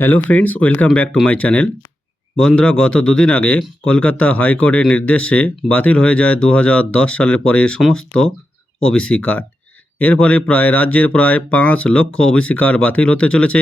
Hello friends welcome back to my channel বন্ধুরা, গত দুদিন আগে কলকাতা হাইকোর্টের নির্দেশে বাতিল হয়ে যায় দু হাজার দশ সালের পরে সমস্ত ওবিসি কার্ড এর ফলে প্রায় রাজ্যের প্রায় পাঁচ লক্ষ ওবিসি কার্ড বাতিল হতে চলেছে।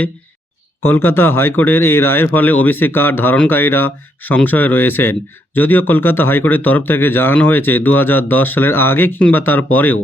কলকাতা হাইকোর্টের এই রায়ের ফলে ওবিসি কার্ড ধারণকারীরা সংশয়ে রয়েছেন। যদিও কলকাতা হাইকোর্টের তরফ থেকে জানানো হয়েছে দু হাজার দশ সালের আগে কিংবা তার পরেও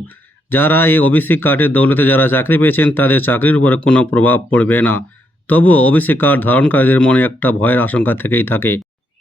যারা এই ওবিসি কার্ডের দৌলতে যারা চাকরি পেয়েছেন, তাদের চাকরির উপরে কোনো প্রভাব পড়বে না। তবুও ওবিসি কার্ড ধারণকারীদের মনে একটা ভয়ের আশঙ্কা থেকেই থাকে।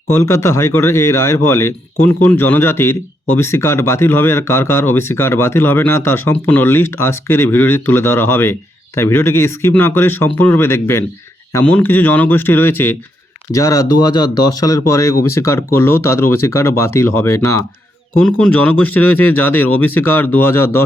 কলকাতা হাইকোর্টের এই রায়ের ফলে কোন কোন জনজাতির ওবিসি কার্ড বাতিল হবে আর কার কার ওবিসি কার্ড বাতিল হবে না তার সম্পূর্ণ লিস্ট আজকের এই ভিডিওটি তুলে ধরা হবে। তাই ভিডিওটিকে স্কিপ না করে সম্পূর্ণরূপে দেখবেন। এমন কিছু জনগোষ্ঠী রয়েছে যারা দু হাজার দশ সালের পরে ওবিসি কার্ড করলেও তাদের ওবিসি কার্ড বাতিল হবে না। কোন কোন জনগোষ্ঠী রয়েছে যাদের ওবিসি কার্ড দু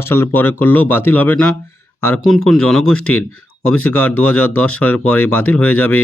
সালের পরে করলেও বাতিল হবে না? আর কোন কোন জনগোষ্ঠীর ওবিসি কার্ড দু হাজার দশ সালের পরে বাতিল হয়ে যাবে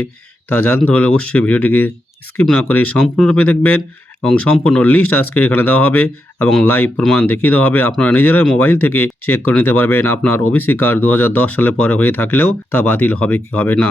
তা জানতে হলে অবশ্যই ভিডিওটিকে স্কিপ না করে সম্পূর্ণরূপে দেখবেন এবং সম্পূর্ণ লিস্ট আজকে এখানে দেওয়া হবে এবং লাইভ প্রমাণ দেখিয়ে দেওয়া হবে। আপনারা নিজেরাই মোবাইল থেকে চেক করে নিতে পারবেন আপনার ওবিসি কার্ড দু হাজার দশ সালে পরে হয়ে থাকলেও তা বাতিল হবে কি হবে না।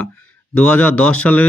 দু হাজার দশ সালে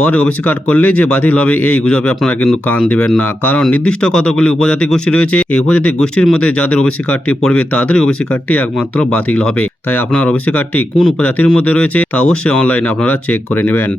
পরে ওবিসি কার্ড করলেই যে বাতিল হবে, এই গুজবে আপনারা কিন্তু কান দিবেন না। কারণ নির্দিষ্ট কতগুলি উপজাতি গোষ্ঠী রয়েছে, এই উপজাতি গোষ্ঠীর মধ্যে যাদের ওবিসি কার্ডটি পড়বে, তাদেরই ওবিসি কার্ডটি একমাত্র বাতিল হবে। তাই আপনার ওবিসি কার্ডটি কোন উপজাতির মধ্যে রয়েছে, তা অবশ্যই অনলাইনে আপনারা চেক করে নেবেন।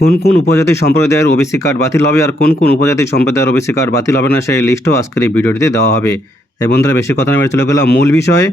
কোন কোন উপজাতি সম্প্রদায়ের ওবিসি কার্ড বাতিল হবে আর কোন কোন উপজাতি সম্প্রদায়ের ওবিসি কার্ড বাতিল হবে না, সেই লিস্টও আজকের এই ভিডিওটিতে দেওয়া হবে। তাই বন্ধুরা, বেশি কথা না চলে গেলাম মূল বিষয়ে।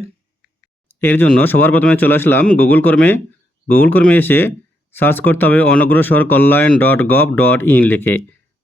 এর জন্য সবার প্রথমে চলে আসলাম গুগল কর্মে। গুগল কর্মে এসে সার্চ করতে হবে Anagrasar Kalyan dot gov dot in লিখে।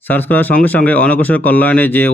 সার্চ করার সঙ্গে সঙ্গে অনগ্রসর কল্যাণে যে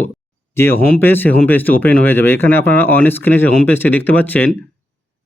যে হোম পেজ সেই হোম পেজটি ওপেন হয়ে যাবে। এখানে আপনারা অন স্ক্রিনে যে হোম পেজটি দেখতে পাচ্ছেন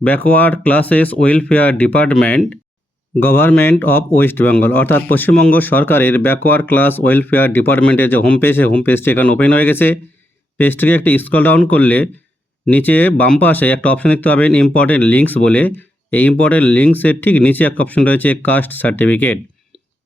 backward classes welfare department government of West Bengal অর্থাৎ পশ্চিমবঙ্গ সরকারের ব্যাকওয়ার্ড ক্লাস ওয়েলফেয়ার ডিপার্টমেন্টের যে হোম পেজ, সেই হোম পেজটি এখানে ওপেন হয়ে গেছে। পেজটিকে একটি স্ক্রল ডাউন করলে নিচে বাম পাশে একটা অপশন দেখতে পাবেন ইম্পর্টেন্ট লিঙ্কস বলে। এই ইম্পর্টেন্ট লিঙ্কসের ঠিক নিচে একটা অপশন রয়েছে কাস্ট সার্টিফিকেট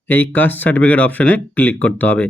এই কাস্ট সার্টিফিকেট অপশনে ক্লিক করতে হবে।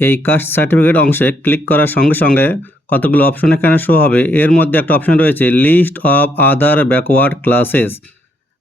এই কাস্ট সার্টিফিকেট অংশে ক্লিক করার সঙ্গে সঙ্গে কতগুলো অপশন এখানে শো হবে, এর মধ্যে একটা অপশন রয়েছে list of other backward classes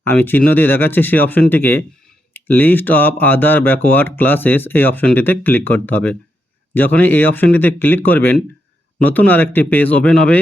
আমি চিহ্ন দিয়ে দেখাচ্ছি সেই অপশনটিকে list of other backward classes এই অপশনটিতে ক্লিক করতে হবে। যখনই এই অপশনটিতে ক্লিক করবেন, নতুন আরেকটি পেজ ওপেন হবে।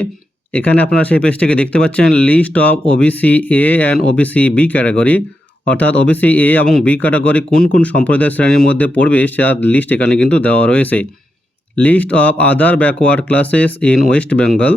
এখানে আপনারা সেই পেজটিকে দেখতে পাচ্ছেন list of OBC A and OBC B category অর্থাৎ ওবিসি এ এবং বি ক্যাটাগরি কোন কোন সম্প্রদায় শ্রেণির মধ্যে পড়বে তার লিস্ট এখানে কিন্তু দেওয়া রয়েছে। List of other backward classes in West Bengal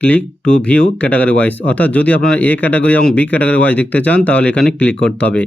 click to view category wise অর্থাৎ যদি আপনারা এ ক্যাটাগরি এবং বি ক্যাটাগরি ওয়াইজ দেখতে চান, তাহলে এখানে ক্লিক করতে হবে।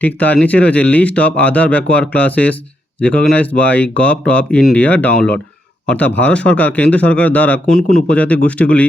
ঠিক তার নিচে রয়েছে list of other backward classes recognised by govt of India download অর্থাৎ ভারত সরকার, কেন্দ্র সরকার দ্বারা কোন কোন উপজাতি গোষ্ঠীগুলি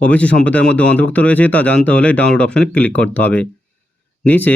ওবিসি সম্প্রদায়ের মধ্যে অন্তর্ভুক্ত রয়েছে তা জানতে হলে ডাউনলোড অপশনে ক্লিক করতে হবে। নিচে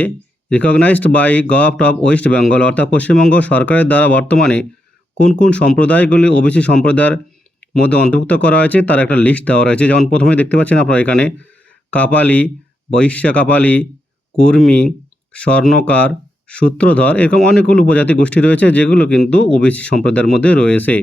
recognised by govt of West Bengal অর্থাৎ পশ্চিমবঙ্গ সরকারের দ্বারা বর্তমানে কোন কোন সম্প্রদায়গুলি ওবিসি সম্প্রদায়ের মধ্যে অন্তর্ভুক্ত করা হয়েছে তার একটা লিস্ট দেওয়া রয়েছে। যেমন প্রথমে দেখতে পাচ্ছেন আপনারা এখানে কাপালি, বৈশ্যা কাপালি, কুর্মি, স্বর্ণকার, সূত্রধর, এরকম অনেকগুলো উপজাতি গোষ্ঠী রয়েছে যেগুলো কিন্তু ওবিসি সম্প্রদায়ের মধ্যে রয়েছে।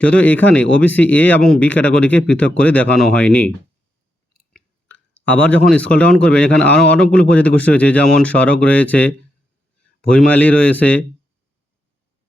যদিও এখানে ওবিসি এ এবং বি ক্যাটাগরিকে পৃথক করে দেখানো হয়নি। আবার যখন স্কল ডাউন করবেন, এখানে আরও অনেকগুলো উপজাতি গোষ্ঠী রয়েছে, যেমন সড়ক রয়েছে, ভৈমালি রয়েছে।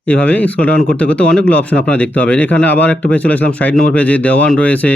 এভাবে স্ক্রল ডাউন করতে করতে অনেকগুলো অপশন আপনারা দেখতে পাবেন। এখানে আবার একটা পেজ চলে আসলাম সাইড নম্বর পেজে দেওয়ান রয়েছে,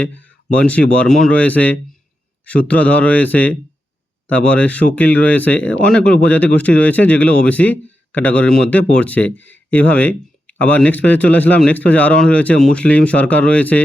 বংশী বর্মন রয়েছে, সূত্রধর রয়েছে, তারপরে সুকিল রয়েছে, অনেকগুলো উপজাতি গোষ্ঠী রয়েছে যেগুলো ওবিসি ক্যাটাগরির মধ্যে পড়ছে। এভাবে আবার নেক্সট পেজে চলে আসলাম। নেক্সট পেজে আরও অনেক রয়েছে। মুসলিম সরকার রয়েছে,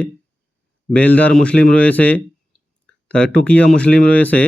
বেলদার মুসলিম রয়েছে তারপরে টুকিয়া মুসলিম রয়েছে,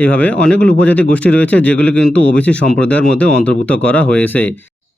এভাবে অনেকগুলো উপজাতি গোষ্ঠী রয়েছে, যেগুলো কিন্তু ওবিসি সম্প্রদায়ের মধ্যে অন্তর্ভুক্ত করা হয়েছে।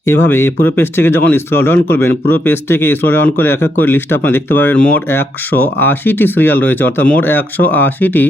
এভাবে এই পুরো থেকে যখন স্ক্রল ডাউন করবেন, পুরো পেজ থেকে স্ক্রল ডাউন করে এক এক করে লিস্ট আপনারা দেখতে পাবেন, মোট একশো আশিটি সিরিয়াল রয়েছে, অর্থাৎ মোট একশো আশিটি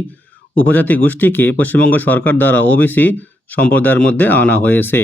উপজাতি গোষ্ঠীকে পশ্চিমবঙ্গ সরকার দ্বারা ওবিসি সম্প্রদায়ের মধ্যে আনা হয়েছে।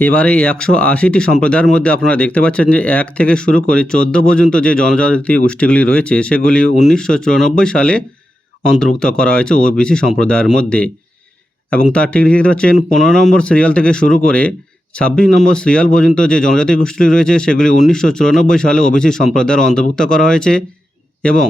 এবারে একশো আশিটি সম্প্রদায়ের মধ্যে আপনারা দেখতে পাচ্ছেন যে এক থেকে শুরু করে চোদ্দ পর্যন্ত যে জনজাতি গোষ্ঠীগুলি রয়েছে, সেগুলি উনিশশো চুরানব্বই সালে অন্তর্ভুক্ত করা হয়েছে ওবিসি সম্প্রদায়ের মধ্যে। এবং তার ঠিক দেখতে পাচ্ছেন, পনেরো নম্বর সিরিয়াল থেকে শুরু করে ছাব্বিশ নম্বর সিরিয়াল পর্যন্ত যে জনজাতি গোষ্ঠী রয়েছে, সেগুলি উনিশশো চুরানব্বই সালে ওবিসি সম্প্রদায়ের অন্তর্ভুক্ত করা হয়েছে। এবং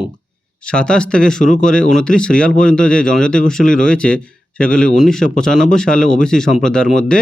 সাতাশ থেকে শুরু করে উনত্রিশ সিরিয়াল পর্যন্ত যে জনজাতি গোষ্ঠীগুলি রয়েছে, সেগুলি উনিশশো পঁচানব্বই সালে ওবিসি সম্প্রদায়ের মধ্যে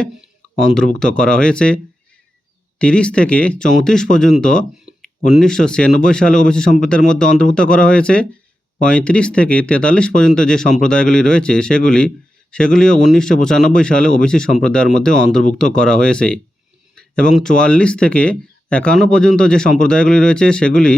অন্তর্ভুক্ত করা হয়েছে। তিরিশ থেকে চৌত্রিশ পর্যন্ত উনিশশো ছিয়ানব্বই সালে ওবিসি সম্প্রদায়ের মধ্যে অন্তর্ভুক্ত করা হয়েছে। পঁয়ত্রিশ থেকে তেতাল্লিশ পর্যন্ত যে সম্প্রদায়গুলি রয়েছে, সেগুলি, সেগুলিও উনিশশো পঁচানব্বই সালে ওবিসি সম্প্রদায়ের মধ্যে অন্তর্ভুক্ত করা হয়েছে। এবং চুয়াল্লিশ থেকে একান্ন পর্যন্ত যে সম্প্রদায়গুলি রয়েছে, সেগুলি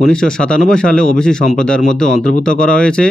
উনিশশো সাতানব্বই সালে ওবিসি সম্প্রদায়ের মধ্যে অন্তর্ভুক্ত করা হয়েছে।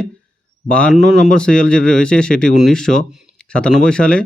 বাহান্ন নম্বর সিরিয়াল যেটি রয়েছে, সেটি উনিশশো সাতানব্বই সালে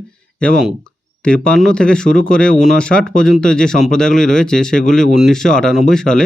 এবং তিপ্পান্ন থেকে শুরু করে উনষাট পর্যন্ত যে সম্প্রদায়গুলি রয়েছে, সেগুলি উনিশশো আটানব্বই সালে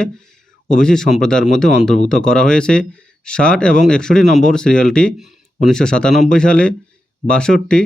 ওবিসি সম্প্রদায়ের মধ্যে অন্তর্ভুক্ত করা হয়েছে। ষাট এবং একষট্টি নম্বর সিরিয়ালটি উনিশশো সাতানব্বই সালে, বাষট্টি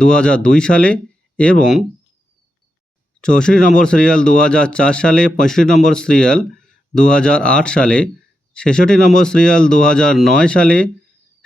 দু সালে এবং চৌষট্টি নম্বর সিরিয়াল দু হাজার চার সালে, পঁয়ষট্টি নম্বর সিরিয়াল দু হাজার আট সালে, ছেষট্টি নম্বর সিরিয়াল দু হাজার নয় সালে,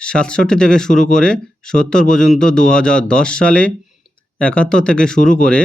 সাতষট্টি থেকে শুরু করে সত্তর পর্যন্ত দু হাজার দশ সালে একাত্তর থেকে শুরু করে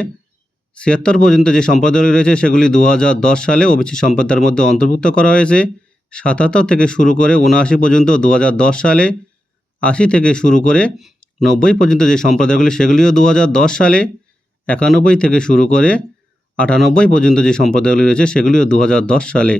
ছিয়াত্তর পর্যন্ত যে সম্প্রদায়গুলি রয়েছে, সেগুলি দু হাজার দশ সালে ওবিসি সম্প্রদায়ের মধ্যে অন্তর্ভুক্ত করা হয়েছে। সাতাত্তর থেকে শুরু করে উনআশি পর্যন্ত দু হাজার দশ সালে, আশি থেকে শুরু করে নব্বই পর্যন্ত যে সম্প্রদায়গুলি, সেগুলিও দু হাজার দশ সালে, একানব্বই থেকে শুরু করে আটানব্বই পর্যন্ত যে সম্প্রদায়গুলি রয়েছে, সেগুলিও দু হাজার দশ সালে।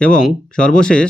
এবং সর্বশেষ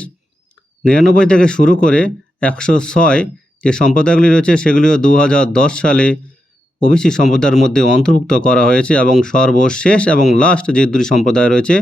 নিরানব্বই থেকে শুরু করে একশো ছয় যে সম্প্রদায়গুলি রয়েছে, সেগুলিও দু হাজার দশ সালে ওবিসি সম্প্রদায়ের মধ্যে অন্তর্ভুক্ত করা হয়েছে এবং সর্বশেষ এবং লাস্ট যে দুটি সম্প্রদায় রয়েছে,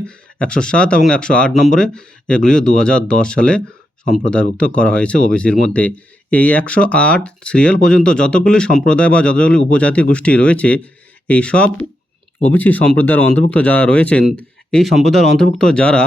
একশো সাত এবং একশো আট নম্বরে, এগুলিও দু হাজার দশ সালে সম্প্রদায়ভুক্ত করা হয়েছে ওবিসির মধ্যে। এই একশো আট সিরিয়াল পর্যন্ত যতগুলি সম্প্রদায় বা যতগুলি উপজাতি গোষ্ঠী রয়েছে, এই সব ওবিসি সম্প্রদায়ের অন্তর্ভুক্ত যারা রয়েছেন, এই সম্প্রদায়ের অন্তর্ভুক্ত যারা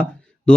দু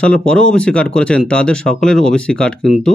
সালের পরেও ওবিসি কার্ড করেছেন, তাদের সকলের ওবিসি কার্ড কিন্তু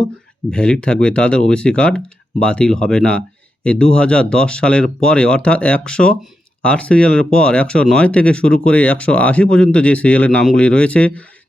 ভ্যালিড থাকবে, তাদের ওবিসি কার্ড বাতিল হবে না। এই দু সালের পরে, অর্থাৎ একশো আট সিরিয়ালের পর, একশো নয় থেকে শুরু করে একশো আশি পর্যন্ত যে সিরিয়ালের নামগুলি রয়েছে,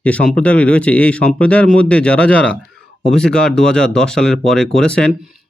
যে সম্প্রদায়গুলি রয়েছে, এই সম্প্রদায়ের মধ্যে যারা যারা ওবিসি কার্ড দু সালের পরে করেছেন,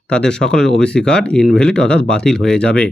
তাদের সকলের ওবিসি কার্ড ইনভ্যালিড, অর্থাৎ বাতিল হয়ে যাবে।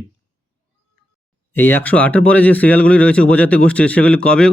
এই একশো আটের পরে যে সিরিয়ালগুলি রয়েছে উপজাতি গোষ্ঠীর সেগুলি কবে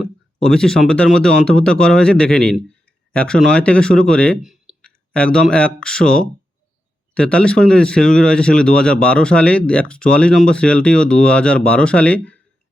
ওবিসি সম্প্রদায়ের মধ্যে অন্তর্ভুক্ত করা হয়েছে? দেখে নিন। একশো নয় থেকে শুরু করে একদম একশো তেতাল্লিশ পর্যন্ত যে সিরিয়ালগুলি রয়েছে। সেগুলি দু হাজার বারো সালে এক চুয়াল্লিশ নম্বর সিরিয়ালটিও দু সালে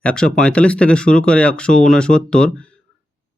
একশো পঁয়তাল্লিশ থেকে শুরু করে একশো উনসত্তর,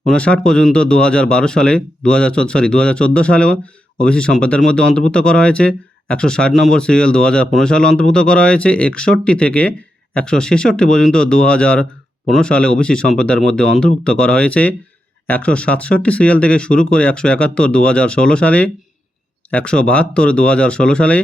উনষাট পর্যন্ত দু হাজার বারো সালে দু হাজার সরি দু হাজার চোদ্দ সালেও ওবিসি সম্প্রদায়ের মধ্যে অন্তর্ভুক্ত করা হয়েছে। একশো ষাট নম্বর সিরিয়াল দু হাজার পনেরো সালে অন্তর্ভুক্ত করা হয়েছে। একষট্টি থেকে একশো ছেষট্টি পর্যন্ত দু হাজার পনেরো সালে ওবিসি সম্প্রদায়ের মধ্যে অন্তর্ভুক্ত করা হয়েছে। একশো সাতষট্টি সিরিয়াল থেকে শুরু করে একশো একাত্তর দু সালে একশো বাহাত্তর দু হাজার ষোলো সালে,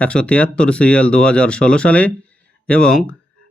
একশো তিয়াত্তর সিরিয়াল দু হাজার ষোলো সালে এবং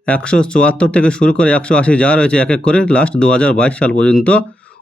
একশো চুয়াত্তর থেকে শুরু করে একশো আশি যা রয়েছে এক এক করে লাস্ট দু হাজার বাইশ সাল পর্যন্ত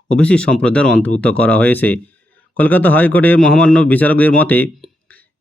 ওবিসি সম্প্রদায়ের অন্তর্ভুক্ত করা হয়েছে। কলকাতা হাইকোর্টের মহামান্য বিচারকদের মতে,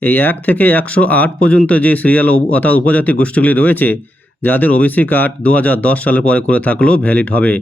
এই এক থেকে একশো আট পর্যন্ত যে সিরিয়াল অর্থাৎ উপজাতি গোষ্ঠীগুলি রয়েছে, যাদের ওবিসি কার্ড দু সালের পরে করে থাকলেও ভ্যালিড হবে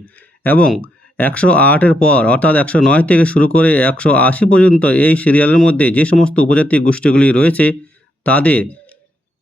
এবং একশো আটের পর, অর্থাৎ একশো নয় থেকে শুরু করে একশো আশি পর্যন্ত এই সিরিয়ালের মধ্যে যে সমস্ত উপজাতি গোষ্ঠীগুলি রয়েছে, তাদের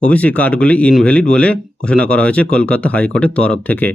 ওবিসি কার্ডগুলি ইনভ্যালিড বলে ঘোষণা করা হয়েছে কলকাতা হাইকোর্টের তরফ থেকে।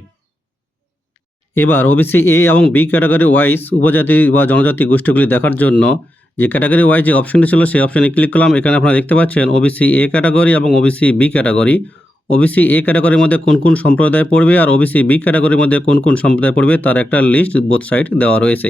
এবার ওবিসি এ এবং বি ক্যাটাগরি ওয়াইজ উপজাতি বা জনজাতি গোষ্ঠীগুলি দেখার জন্য যে ক্যাটাগরি ওয়াইজ যে অপশনটি ছিল, সেই অপশনে ক্লিক করলাম। এখানে আপনারা দেখতে পাচ্ছেন ওবিসি এ ক্যাটাগরি এবং OBC B category. OBC A ক্যাটাগরির মধ্যে কোন কোন সম্প্রদায় পড়বে আর ওবিসি বি ক্যাটাগরির মধ্যে কোন কোন সম্প্রদায় পড়বে, তার একটা লিস্ট বোথ সাইড দেওয়া রয়েছে।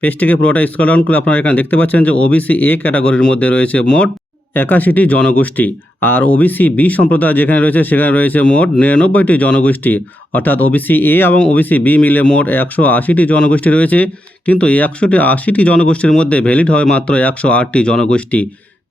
পেজটিকে পুরোটা স্ক্রল ডাউন করে আপনারা এখানে দেখতে পাচ্ছেন যে ওবিসি এ ক্যাটাগরির মধ্যে রয়েছে মোট একাশিটি জনগোষ্ঠী আর ওবিসি বি সম্প্রদায় যেখানে রয়েছে সেখানে রয়েছে মোট নিরানব্বইটি জনগোষ্ঠী। অর্থাৎ ওবিসি এ এবং ওবিসি বি মিলে মোট একশো আশিটি জনগোষ্ঠী রয়েছে, কিন্তু এই একশোটি আশিটি জনগোষ্ঠীর মধ্যে ভ্যালিড হয় মাত্র একশো আটটি জনগোষ্ঠী।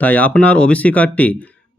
তাই আপনার ওবিসি কার্ডটি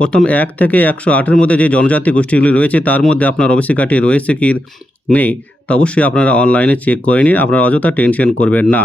প্রথম এক থেকে একশো আটের মধ্যে যে জনজাতি গোষ্ঠীগুলি রয়েছে, তার মধ্যে আপনার ওবিসি কার্ডটি রয়েছে কি নেই, তা অবশ্যই আপনারা অনলাইনে চেক করে নিন, আপনারা অযথা টেনশন করবেন না।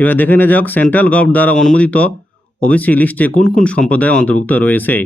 এবার দেখে নেওয়া যাক সেন্ট্রাল গভর্নমেন্ট দ্বারা অনুমোদিত ওবিসি লিস্টে কোন কোন সম্প্রদায় অন্তর্ভুক্ত রয়েছে।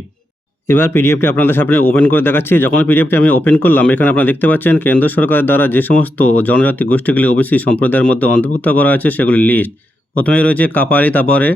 এবার পিডিএফটি আপনাদের সামনে ওপেন করে দেখাচ্ছি। যখন পিডিএফটি আমি ওপেন করলাম, এখানে আপনারা দেখতে পাচ্ছেন, কেন্দ্র সরকারের দ্বারা যে সমস্ত জনজাতি গোষ্ঠীগুলি ওবিসি সম্প্রদায়ের মধ্যে অন্তর্ভুক্ত করা হয়েছে, সেগুলি লিস্ট প্রথমে রয়েছে কাপালি, তারপরে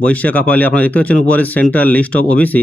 বৈশ্যা কাপালি, আপনারা দেখতে পাচ্ছেন উপরে সেন্ট্রাল লিস্ট অফ ওবিসি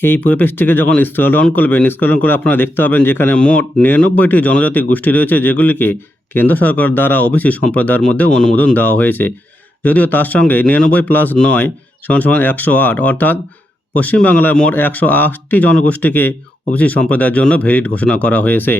এই পরিবেশটিকে যখন স্ক্রল ডাউন করবেন স্ক্রল ডাউন করে আপনারা দেখতে পাবেন যেখানে মোট নিরানব্বইটি জনজাতি গোষ্ঠী রয়েছে, যেগুলিকে কেন্দ্র সরকার দ্বারা ওবিসি সম্প্রদায়ের মধ্যে অনুমোদন দেওয়া হয়েছে। যদিও তার সঙ্গে নিরানব্বই প্লাস নয় সমান সমান একশো আট, অর্থাৎ পশ্চিমবাংলার মোট একশো আটটি জনগোষ্ঠীকে ওবিসি সম্প্রদায়ের জন্য ভ্যালিড ঘোষণা করা হয়েছে।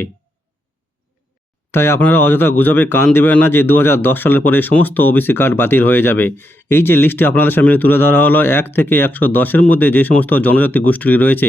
তাই আপনারা অযথা গুজবে কান দিবেন না যে দু হাজার দশ সালের পরে সমস্ত ওবিসি কার্ড বাতিল হয়ে যাবে। এই যে লিস্টটি আপনাদের সামনে তুলে ধরা হলো, এক থেকে একশো দশের মধ্যে যে সমস্ত জনজাতি গোষ্ঠী রয়েছে,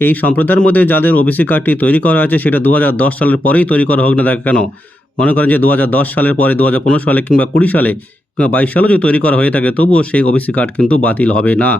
এই সম্প্রদায়ের মধ্যে যাদের ওবিসি কার্ডটি তৈরি করা হয়েছে, সেটা দু হাজার দশ সালের পরেই তৈরি করা হোক না দেখ কেন? মনে করেন যে দু হাজার দশ সালের পরে দু হাজার পনেরো সালে কিংবা কুড়ি সালে কিংবা বাইশ সালেও যদি তৈরি করা হয়ে থাকে, তবুও সেই ওবিসি কার্ড কিন্তু বাতিল হবে না।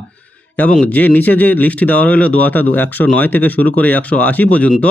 এবং যে নিচে যে লিস্টটি দেওয়া হলো দু হাজার একশো নয় থেকে শুরু করে একশো আশি পর্যন্ত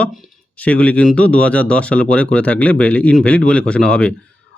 সেগুলি কিন্তু দু সালের পরে করে থাকলে ইনভ্যালিড বলে ঘোষণা হবে।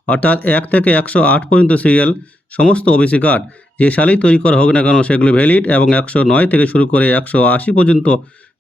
অর্থাৎ এক থেকে একশো আট পর্যন্ত সিরিয়াল সমস্ত ওবিসি কার্ড যে সালেই তৈরি করা হোক না কেন সেগুলি ভ্যালিড এবং একশো নয় থেকে শুরু করে একশো আশি পর্যন্ত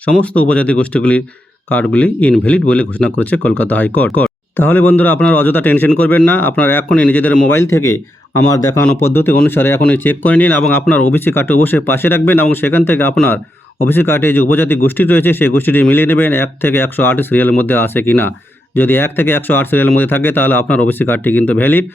সমস্ত উপজাতি গোষ্ঠীগুলির কার্ডগুলি ইনভ্যালিড বলে ঘোষণা করেছে কলকাতা হাইকোর্ট। তাহলে বন্ধুরা, আপনারা অযথা টেনশন করবেন না, আপনারা এখনই নিজেদের মোবাইল থেকে আমার দেখানো পদ্ধতি অনুসারে এখনই চেক করে নিন এবং আপনার ওবিসি কার্ডটি অবশ্যই পাশে রাখবেন এবং সেখান থেকে আপনার ওবিসি কার্ডে যে উপজাতি গোষ্ঠী রয়েছে, সেই গোষ্ঠীটি মিলিয়ে নেবেন এক থেকে একশো আট সিরিয়ালের মধ্যে আসে কি না যদি এক থেকে একশো আট সিরিয়ালের মধ্যে থাকে, তাহলে আপনার ওবিসি কার্ডটি কিন্তু ভ্যালিড।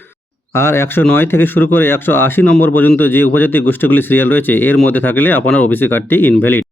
আর একশো নয় থেকে শুরু করে একশো আশি নম্বর পর্যন্ত যে উপজাতি গোষ্ঠীগুলি সিরিয়াল রয়েছে, এর মধ্যে থাকলে আপনার ওবিসি কার্ডটি ইনভ্যালিড।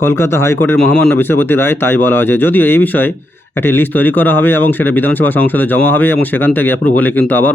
কলকাতা হাইকোর্টের মহামান্য বিচারপতি রায় তাই বলা হয়েছে, যদিও এই বিষয়ে একটি লিস্ট তৈরি করা হবে এবং সেটা বিধানসভা সংসদে জমা হবে এবং সেখান থেকে অ্যাপ্রুভ হলে কিন্তু আবার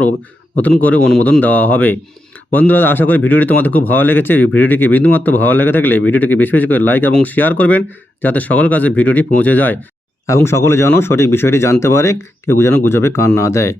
নতুন করে অনুমোদন দেওয়া হবে। বন্ধুরা, আশা করি ভিডিওটি তোমাদের খুব ভালো লেগেছে। ভিডিওটিকে বিন্দুমাত্র ভালো লেগে থাকলে ভিডিওটিকে বেশি বেশি করে লাইক এবং শেয়ার করবেন, যাতে সকল কাছে ভিডিওটি পৌঁছে যায়। এবং সকলে যেন সঠিক বিষয়টি জানতে পারে, কেউ যেন গুজবে কান না দেয়।